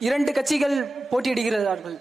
இரண்டு கட்சிகள் போட்டியிடுகிறார்கள்.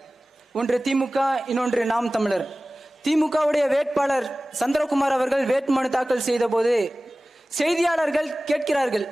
ஒன்று திமுக இன்னொன்று நாம் தமிழர். திமுகவுடைய வேட்பாளர் சந்திரகுமார் அவர்கள் வேட்புமனு தாக்கல் செய்த போது செய்தியாளர்கள் கேட்கிறார்கள்.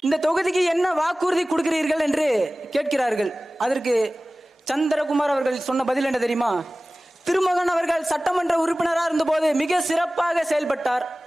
இந்த தொகுதிக்கு என்ன வாக்குறுதி கொடுக்கிறீர்கள் என்று கேட்கிறார்கள். அதற்கு சந்திரகுமார் அவர்கள் சொன்ன பதில் என்ன தெரியுமா? திருமகன் அவர்கள் சட்டமன்ற உறுப்பினராக இருந்தபோது மிக சிறப்பாக செயல்பட்டார்.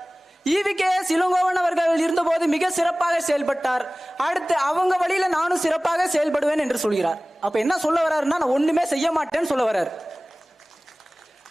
ஈவி கே எஸ் இளங்கோவன் அவர்கள் இருந்தபோது மிக சிறப்பாக செயல்பட்டார். அடுத்து அவங்க வழியில நானும் சிறப்பாக செயல்படுவேன் என்று சொல்கிறார். அப்ப என்ன சொல்ல வர்றாருன்னா நான் ஒண்ணுமே செய்ய மாட்டேன்னு சொல்ல வர்றாரு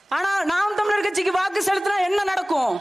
ஆனா நாம் தமிழர் கட்சிக்கு வாக்கு செலுத்தினா என்ன நடக்கும்?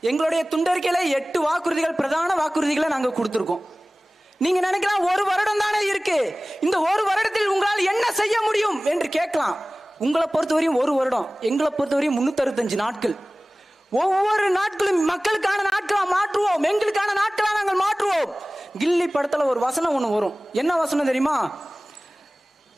எங்களுடைய துண்டறிக்கையில எட்டு வாக்குறுதிகள் பிரதான வாக்குறுதிகளை நாங்க கொடுத்துருக்கோம். நீங்க நினைக்கலாம் ஒரு வருடம் தானே இருக்கு. இந்த ஒரு வருடத்தில் உங்களால் என்ன செய்ய முடியும்? என்று கேட்கலாம். உங்களை பொறுத்தவரையும் ஒரு வருடம். எங்களை பொறுத்தவரையும் முன்னூத்தி நாட்கள். ஒவ்வொரு நாட்களும் மக்களுக்கான நாட்களா மாற்றுவோம். எங்களுக்கான நாட்களா நாங்கள் மாற்றுவோம். கில்லி படத்துல ஒரு வசனம் ஒண்ணு வரும். என்ன வசனம் தெரியுமா?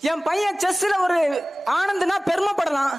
என் பையன் செஸ்ல ஒரு ஆனந்த்னா பெருமைப்படலாம்.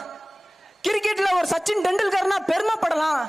கிரிக்கெட்ல ஒரு சச்சின் டெண்டுல்கர்னா பெருமைப்படலாம்.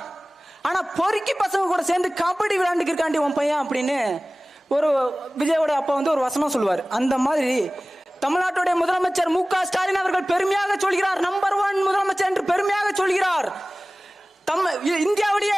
ஆனா பொறுக்கி பசங்க கூட சேர்ந்து கபடி விளையாண்டுக்கிருக்காண்டி உன் பையன் அப்படின்னு ஒரு விஜயோட அப்பா வந்து ஒரு வசனம் சொல்லுவார். அந்த மாதிரி தமிழ்நாட்டுடைய முதலமைச்சர் மு க ஸ்டாலின் அவர்கள் பெருமையாக சொல்கிறார். நம்பர் ஒன் முதலமைச்சர் என்று பெருமையாக சொல்கிறார் தம் இந்தியாவுடைய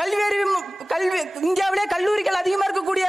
கல்வியறிவு கல்வி இந்தியாவிலே கல்லூரிகள் அதிகமாக இருக்கக்கூடிய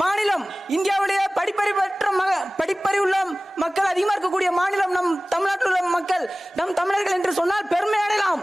மாநிலம் இந்தியாவுடைய படிப்பறிவற்ற பெற்ற மக படிப்பறிவுள்ள மக்கள் அதிகமாக இருக்கக்கூடிய மாநிலம் நம் தமிழ்நாட்டில் உள்ள மக்கள் நம் தமிழர்கள் என்று சொன்னால் பெருமை அடையலாம்.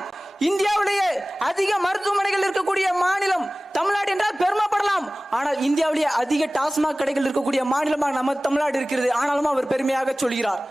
இந்தியாவுடைய அதிக மருத்துவமனைகள் இருக்கக்கூடிய மாநிலம் தமிழ்நாடு என்றால் பெருமைப்படலாம். ஆனால் இந்தியாவுடைய அதிக டாஸ்மாக் கடைகள் இருக்கக்கூடிய மாநிலமாக நம்ம தமிழ்நாடு இருக்கிறது. ஆனாலும் அவர் பெருமையாக சொல்கிறார்.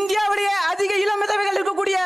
இந்தியாவுடைய அதிக இளம் விதவைகள் இருக்கக்கூடிய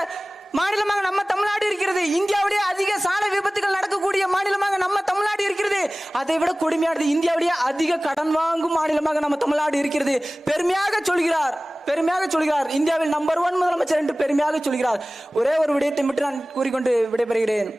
மாநிலமாக நம்ம தமிழ்நாடு இருக்கிறது இந்தியாவுடைய அதிக சாலை விபத்துகள் நடக்கக்கூடிய மாநிலமாக நம்ம தமிழ்நாடு இருக்கிறது அதை விட கொடுமையானது இந்தியாவுடைய அதிக கடன் வாங்கும் மாநிலமாக நம்ம தமிழ்நாடு இருக்கிறது. பெருமையாக சொல்கிறார். பெருமையாக சொல்கிறார். இந்தியாவில் நம்பர் ஒன் முதலமைச்சர் என்று பெருமையாக சொல்கிறார். ஒரே ஒரு விடயத்தை மட்டும் நான் கூறிக்கொண்டு விடைபெறுகிறேன்.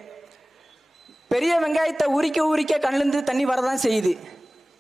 பெரிய வெங்காயத்தை உரிக்க உரிக்க கண்ணிலிருந்து தண்ணி வரதான் செய்யுது.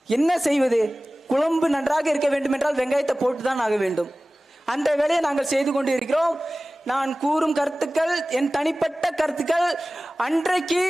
என்ன செய்வது? குழம்பு நன்றாக இருக்க வேண்டும் என்றால் வெங்காயத்தை போட்டு தான் ஆக வேண்டும். அந்த வேலையை நாங்கள் செய்து கொண்டு இருக்கிறோம். நான் கூறும் கருத்துக்கள் என் தனிப்பட்ட கருத்துக்கள் அன்றைக்கு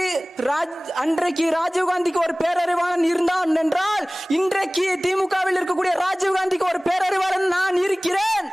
ராஜ் அன்றைக்கு ராஜீவ்காந்திக்கு ஒரு பேரறிவாளன் இருந்தான் என்றால் இன்றைக்கு திமுகவில் இருக்கக்கூடிய ராஜீவ்காந்திக்கு ஒரு பேரறிவாளன் நான் இருக்கிறேன்.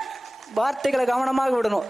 வார்த்தைகளை கவனமாக விடணும்.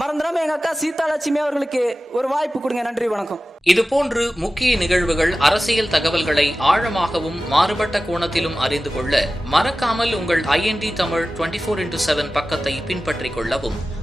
மறந்துடாம எங்க அக்கா சீதாலட்சுமி அவர்களுக்கு ஒரு வாய்ப்பு கொடுங்க. நன்றி வணக்கம். இதுபோன்று முக்கிய நிகழ்வுகள் அரசியல் தகவல்களை ஆழமாகவும் மாறுபட்ட கோணத்திலும் அறிந்து கொள்ள மறக்காமல் உங்கள் IND Tamil twenty four into seven பக்கத்தை பின்பற்றிக் கொள்ளவும்.